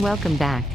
Welcome back.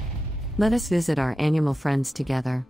Let us visit our animal friends together.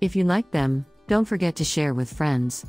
If you like them, don't forget to share with friends.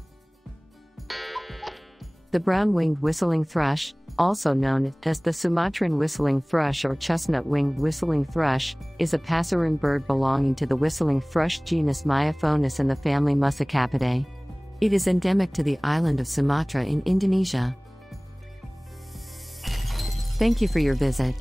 The brown winged whistling thrush, also known as the Sumatran whistling thrush or chestnut winged whistling thrush, is a passerine bird belonging to the whistling thrush genus Myophonus and the family Muscicapidae. It is endemic to the island of Sumatra in Indonesia. Thank you for your visit.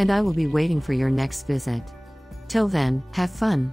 And I will be waiting for your next visit. Till then, have fun.